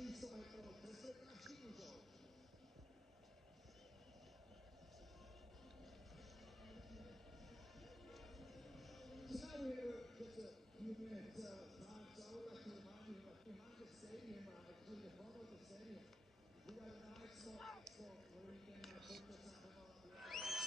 Nic to opravdu bezlepkačný úkol.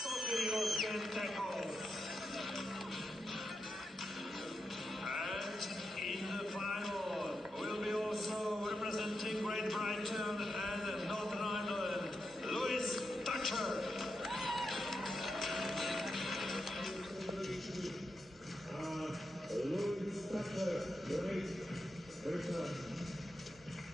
Stop your game tackle.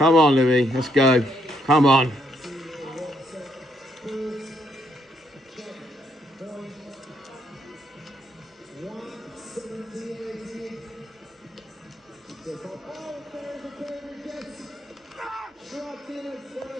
Come on, Louis. Let's go. Come on.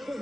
Is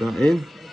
that in?